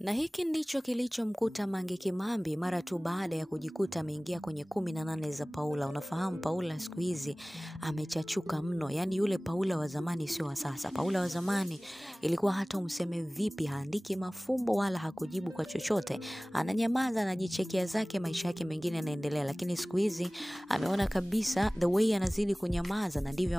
Na hiki ndicho kilichomkuta Mange Kimambi mara tu baada ya kujikuta ameingia kwenye kumi na nane za Paula. Unafahamu Paula siku hizi amechachuka mno, yaani yule Paula wa zamani sio wa sasa. Paula wa zamani ilikuwa hata umseme vipi, haandiki mafumbo wala hakujibu kwa chochote, ananyamaza, anajichekea zake, maisha yake mengine yanaendelea. Lakini siku hizi ameona kabisa the way anazidi kunyamaza, na ndivyo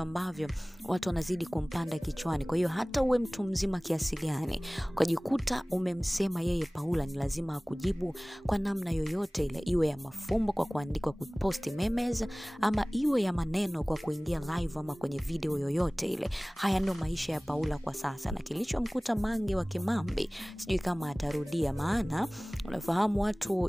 ambavyo watu wanazidi kumpanda kichwani. Kwa hiyo hata uwe mtu mzima kiasi gani, ukajikuta umemsema yeye Paula, ni lazima akujibu kwa namna yoyote ile, iwe ya mafumbo kwa kuandikwa kuposti memes, ama iwe ya maneno kwa kuingia live ama kwenye video yoyote ile. Haya ndio maisha ya Paula kwa sasa, na kilichomkuta Mange wa Kimambi sijui kama atarudia, maana unafahamu watu,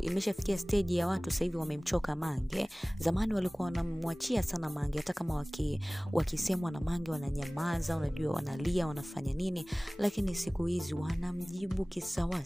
imeshafikia stage ya watu sasa hivi wamemchoka Mange. Zamani walikuwa wanamwachia sana Mange, hata kama waki, wakisemwa na Mange wananyamaza, unajua wanalia, wanafanya nini, lakini siku hizi wanamjibu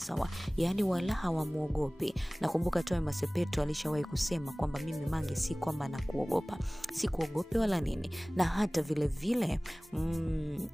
kisawasawa, yaani wala hawamwogopi. Nakumbuka Toy Masepetu alishawahi kusema kwamba mimi Mange si kwamba nakuogopa, si kuogope wala nini, na hata vile vile mm,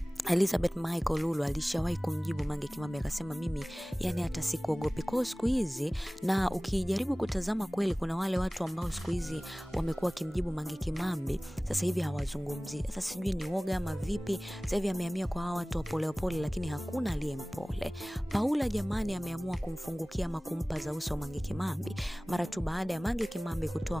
Elizabeth Michael Lulu alishawahi kumjibu Mange kimambe akasema mimi yani hata sikuogopi. Kwa siku hizi, na ukijaribu kutazama kweli, kuna wale watu ambao siku hizi wamekuwa wakimjibu Mange kimambe sasa hivi hawazungumzi Sasa sijui ni woga ama vipi, sasa hivi ameamia kwa hawa watu wapoleopole wapole, lakini hakuna aliyempole. Paula jamani, ameamua kumfungukia ama kumpa za uso Mange Kimambi mara tu baada ya Mange Kimambi kutoa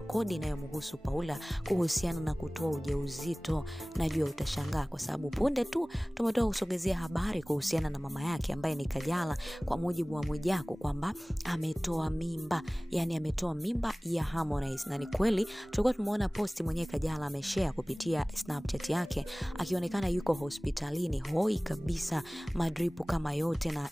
kodi inayomhusu Paula kuhusiana na kutoa ujauzito. Najua utashangaa kwa sababu punde tu tumetoka kusogezea habari kuhusiana na mama yake ambaye ni Kajala, kwa mujibu wa Mwijaku kwamba ametoa mimba, yani ametoa mimba ya Harmonize. Na ni kweli tulikuwa tumeona posti mwenyewe Kajala ameshare kupitia Snapchat yake akionekana yuko hospitalini hoi kabisa, madripu kama yote na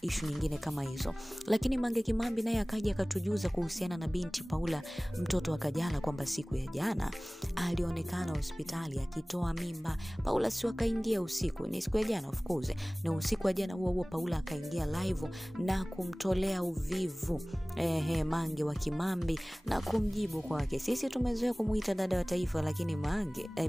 ishu nyingine kama hizo, lakini Mange Kimambi naye akaja akatujuza kuhusiana na binti Paula, mtoto wa Kajala, kwamba siku ya jana alionekana hospitali akitoa mimba. Paula sio akaingia usiku, ni siku ya jana of course, na usiku wa jana huo huo Paula akaingia live na kumtolea uvivu ehe, Mange wa Kimambi na kumjibu kwake. Sisi tumezoea kumuita dada wa taifa, lakini Mange I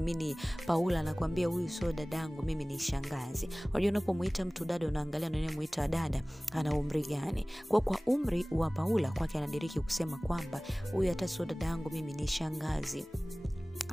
mean, Paula anakuambia huyu sio dadangu, mimi ni shangazi. Unajua, unapomuita mtu dada unaangalia unayemuita dada ana umri gani. Kwa kwa umri wa Paula kwake anadiriki kusema kwamba huyu hata sio dadangu, mimi ni shangazi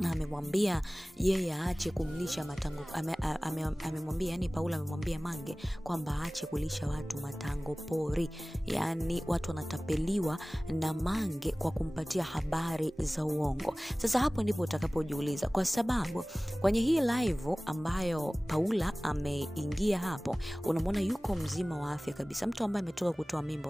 na amemwambia yeye aache kumlisha matango amemwambia ame, ame yani Paula amemwambia Mange kwamba aache kulisha watu matango pori, yani watu wanatapeliwa na Mange kwa kumpatia habari za uongo. Sasa hapo ndipo utakapojiuliza, kwa sababu kwenye hii live ambayo Paula ameingia hapo, unamwona yuko mzima wa afya kabisa, mtu ambaye ametoka kutoa mimba,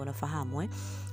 unafahamu eh?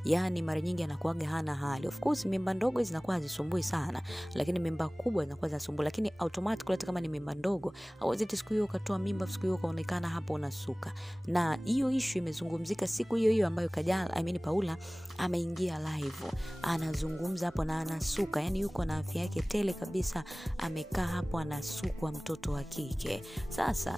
Yani mara nyingi anakuaga hana hali. Of course mimba ndogo zinakuwa hazisumbui sana, lakini mimba kubwa zinakuwa zinasumbua, lakini automatic hata kama ni mimba ndogo, hauwezi siku hiyo ukatoa mimba, siku hiyo ukaonekana hapo unasuka. Na hiyo issue imezungumzika siku hiyo hiyo ambayo Kajala, I mean Paula ameingia live, anazungumza hapo na anasuka, yani yuko na afya yake tele kabisa, amekaa hapo anasukwa mtoto wa kike. Sasa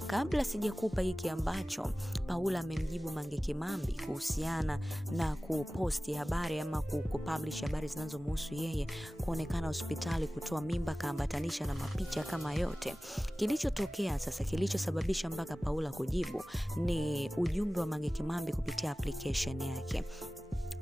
kabla sijakupa hiki ambacho Paula amemjibu Mange Kimambi kuhusiana na kuposti habari ama kupublish habari zinazomhusu yeye kuonekana hospitali kutoa mimba kaambatanisha na mapicha kama yote. Kilichotokea sasa, kilichosababisha mpaka Paula kujibu ni ujumbe wa Mange Kimambi kupitia application yake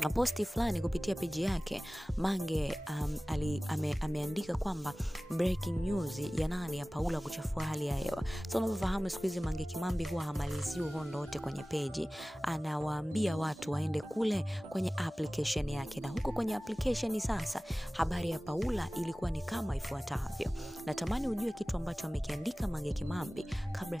posti fulani kupitia peji yake Mange um, ali, ame, ameandika kwamba breaking news ya nani ya Paula kuchafua hali ya hewa. So unavyofahamu siku hizi Mange Kimambi huwa hamalizii uhondo wote kwenye peji, anawaambia watu waende kule kwenye application yake, na huko kwenye application sasa habari ya Paula ilikuwa ni kama ifuatavyo. Natamani ujue kitu ambacho amekiandika Mange Kimambi kabla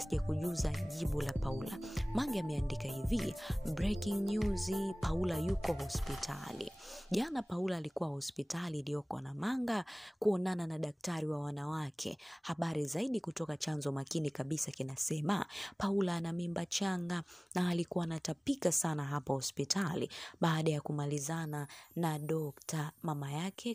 sijakujuza jibu la Paula. Mange ameandika hivi, breaking news, Paula yuko hospitali. Jana Paula alikuwa hospitali iliyoko na Manga kuonana na daktari wa wanawake. Habari zaidi kutoka chanzo makini kabisa kinasema Paula ana mimba changa na alikuwa anatapika sana hapa hospitali baada ya kumalizana na dokta. Mama yake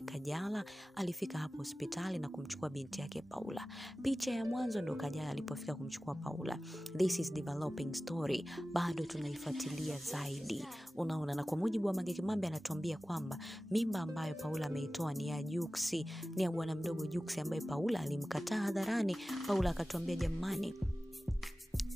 Kajala alifika hapa hospitali na kumchukua binti yake Paula. Picha ya mwanzo ndo Kajala alipofika kumchukua Paula. This is developing story, bado tunaifuatilia zaidi, unaona. Na kwa mujibu wa Mange Kimambi anatuambia kwamba mimba ambayo Paula ameitoa ni ya Juksi, ni ya bwana mdogo Juksi ambaye Paula alimkataa hadharani. Paula akatuambia jamani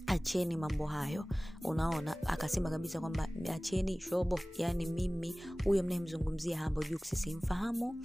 acheni mambo hayo unaona akasema kabisa kwamba acheni shobo yani mimi huyo mnayemzungumzia hambo juksi simfahamu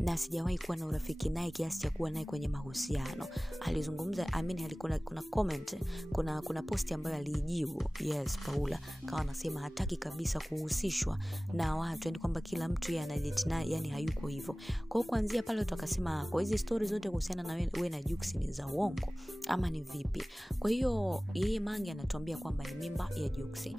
na sijawahi kuwa na urafiki naye kiasi cha kuwa naye kwenye mahusiano. Alizungumza I mean, alikuna, kuna comment kuna kuna posti ambayo aliijibu yes paula kawa anasema hataki kabisa kuhusishwa na watu yani kwamba kila mtu yeye naye yani hayuko hivyo. Kwao kuanzia pale watu akasema kwa hizi stori zote kuhusiana na we, na juks ni za uongo ama ni vipi? Kwa hiyo yeye mange anatuambia kwamba ni mimba ya juksi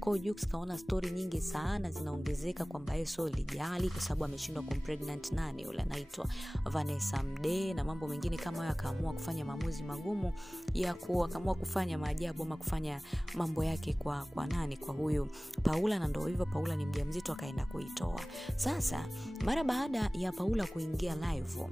kwao Jux kaona stori nyingi sana zinaongezeka kwamba yeye sio lijali kwa sababu ameshindwa kumpregnant nani yule anaitwa Vanessa Mdee na mambo mengine kama hayo akaamua kufanya maamuzi magumu ya kuwa akaamua kufanya maajabu ama kufanya mambo yake kwa kwa nani kwa huyu Paula na ndo hivyo Paula ni mjamzito akaenda kuitoa. Sasa mara baada ya Paula kuingia live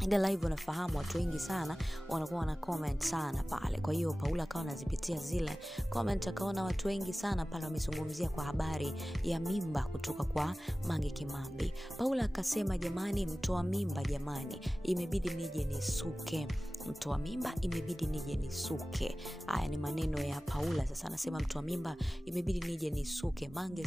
ile live unafahamu watu wengi sana wanakuwa wana comment sana pale. Kwa hiyo paula akawa anazipitia zile comment akaona watu wengi sana pale wamezungumzia kwa habari ya mimba kutoka kwa mange kimambi. Paula akasema jamani mtoa mimba jamani imebidi nije nisuke mtoa mimba imebidi nije nisuke. Haya ni maneno ya paula. Sasa anasema mtoa mimba imebidi nije nisuke. Mange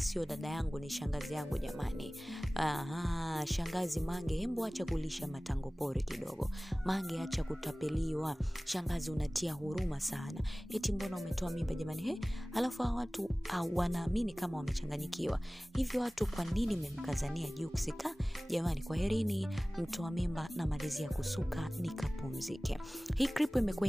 sio dada yangu ni shangazi yangu jamani. Aha, shangazi mange hembo acha kulisha matango pori kidogo. Mange acha kutapeliwa. Shangazi unatia huruma sana. Eti mbona umetoa mimba jamani he? Alafu hawa watu uh, wanaamini kama wamechanganyikiwa. Hivyo watu kwa nini mmemkazania juksika jamani kwa herini mtoa mimba na malizia kusuka nikapumzike hii clip imekuwa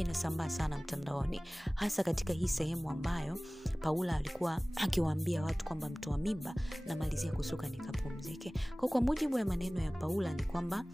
inasambaa sana mtandaoni hasa katika hii sehemu ambayo paula alikuwa akiwaambia watu kwamba mtoa mimba namalizia kusuka nikapumzike. Kwa kwa mujibu ya maneno ya paula ni kwamba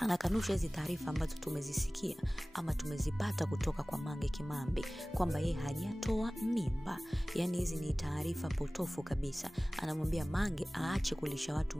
anakanusha hizi taarifa ambazo tumezisikia ama tumezipata kutoka kwa mange kimambi kwamba yeye hajatoa mimba. Yaani hizi ni taarifa potofu kabisa. Anamwambia mange aache kulisha watu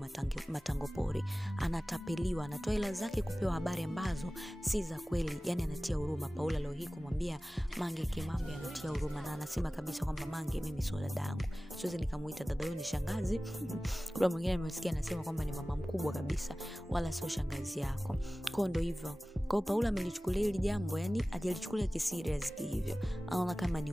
matango pori. Anatapeliwa anatoa hela zake kupewa habari ambazo si za kweli. Yani anatia huruma. Paula leo hii kumwambia mange kimambi anatia huruma na anasema kabisa kwamba mange mimi sio dada yangu. Siwezi nikamuita dada huyo ni shangazi. Kuna mwingine amesikia anasema kwamba ni mama mkubwa kabisa. Wala sio shangazi yako kwao ndo hivyo. Kwao paulo amelichukulia hili jambo yani ajalichukulia kiserious hivyo anaona kama ni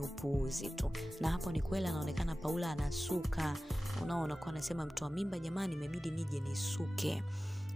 upuuzi tu. Na hapo ni kweli anaonekana paula anasuka. Unaona kuwa anasema mtoa mimba jamani imebidi nije nisuke.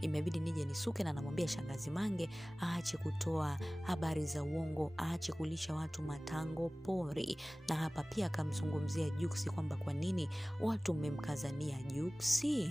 Imebidi nije nisuke na namwambia shangazi mange aache kutoa habari za uongo aache kulisha watu matango pori. Na hapa pia akamzungumzia juksi kwamba kwa nini watu mmemkazania juksi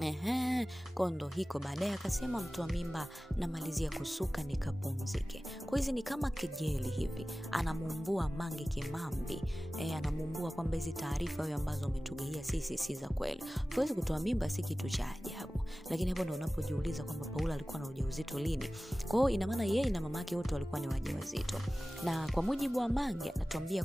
Ehe, kondo hiko baadaye akasema mtoa mimba namalizia kusuka nikapumzike. Kwa hizi ni kama kejeli hivi anamumbua mange kimambi. E, anamumbua kwamba hizi taarifa huyo ambazo umetugeia sisi si za kweli. Huwezi kutoa mimba si kitu cha ajabu. Lakini hapo ndo unapojiuliza kwamba paula alikuwa na ujauzito lini. Kwa hiyo inamaana yeye na mama yake wote walikuwa ni wajawazito. Na kwa mujibu wa mange anatuambia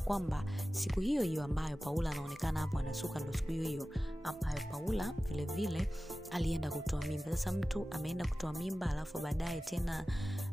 kwamba siku hiyo hiyo ambayo paula anaonekana hapo anasuka ndo siku hiyo hiyo ambayo paula vilevile vile, alienda kutoa mimba. Sasa mtu ameenda kutoa mimba alafu baadaye tena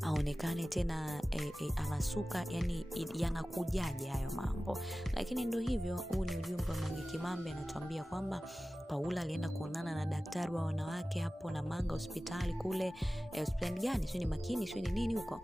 aonekane tena e, e, anasuka yani yanakujaje hayo mambo? Lakini ndo hivyo huu ni ujumbe wa mange kimambe anatuambia kwamba paula alienda kuonana na daktari wa wanawake hapo na manga hospitali kule e, hospitali gani? Sio ni makini sio ni nini huko.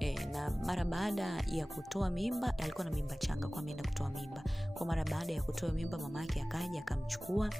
E, na mara baada ya kutoa mimba alikuwa na mimba changa kwa ameenda kutoa mimba. Kwa mara baada ya kutoa mimba mama yake akaja akamchukua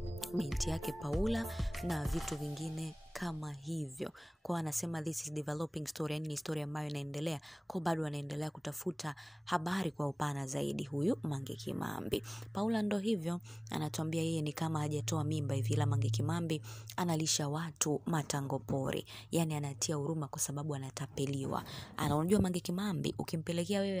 binti yake paula na vitu vingine kama hivyo. Kwa anasema this is developing story yani ni story ambayo inaendelea. Kwa bado anaendelea kutafuta habari kwa upana zaidi huyu mange kimambi. Paula ndo hivyo anatuambia yeye ni kama hajatoa mimba hivi ila mange kimambi analisha watu matango pori. Yani anatia huruma kwa sababu anatapeliwa. Anaunajua mange kimambi ukimpelekea wewe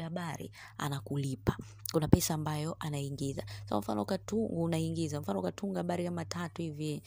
habari anakulipa. Kuna pesa ambayo anaingiza. So mfano katu unaingiza mfano ukatunga habari kama tatu hivi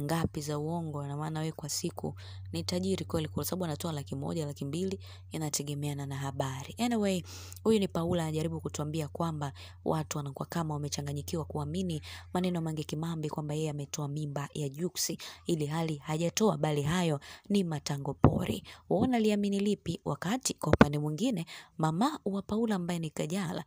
ngapi za uongo na maana wewe kwa siku ni tajiri kweli kwa sababu anatoa laki moja laki mbili inategemeana na habari. Anyway huyu ni paula anajaribu kutuambia kwamba watu wanakuwa kama wamechanganyikiwa kuamini maneno mange kimambi kwamba yeye ametoa mimba ya juksi ili hali hajatoa bali hayo ni matango pori. Waona liamini lipi? Wakati kwa upande mwingine mama wa paula ambaye ni kajala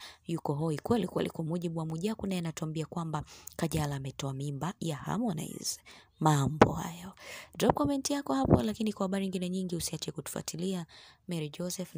yuko hoi kweli kweli kwa mujibu wa mujaku naye anatuambia kwamba kajala ametoa mimba ya harmonize mambo hayo. Drop comment yako hapo lakini kwa habari nyingine nyingi usiache kutufuatilia. Mary joseph